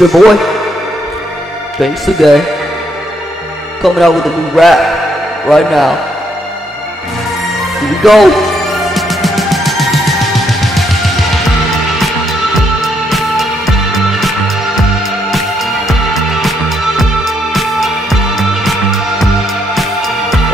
It's your boy, Gangsta Gay. Coming out with a new rap right now. Here we go.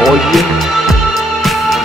Oh yeah,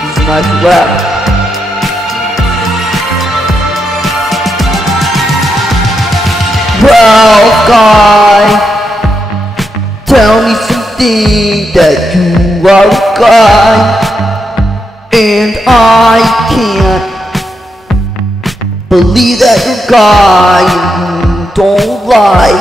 is a nice rap. That you are guy, and I can't believe that you're and you don't like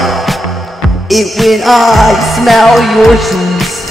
it when I smell your shoes.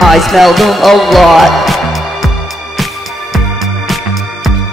I smell them a lot,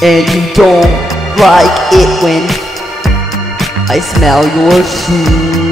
and you don't like it when I smell your shoes.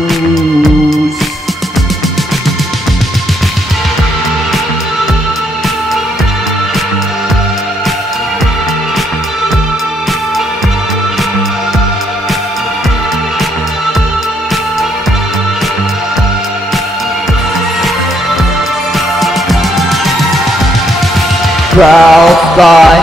Ralph guy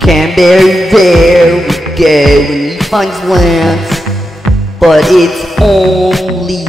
Canberry there we go when he finds Lance But it's only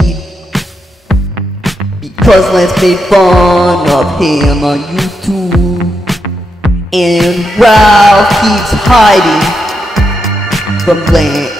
Because Lance made fun of him on YouTube. And Ralph keeps hiding from Lance.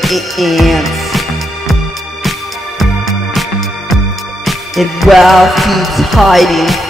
And Ralph keeps hiding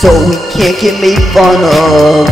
So he can't get made fun of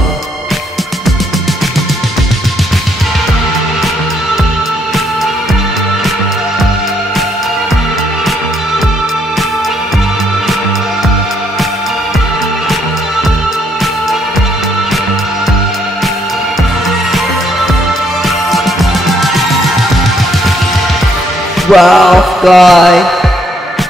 Ralph guy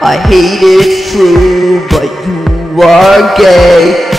I hate it's true but you are gay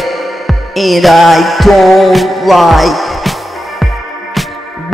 And I don't like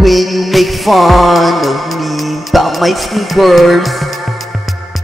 When you make fun of me about my sneakers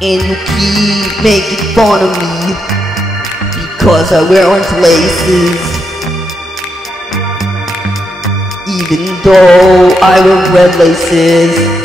And you keep making fun of me Because I wear orange laces Even though I wear red laces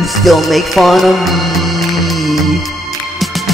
you still make fun of me.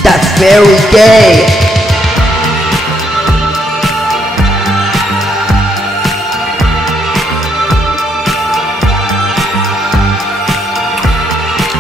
That's very gay.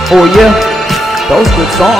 Oh yeah, that was a good song.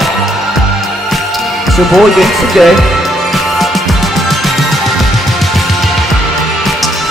It's your boy Gangsta Gay.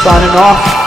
Signing off.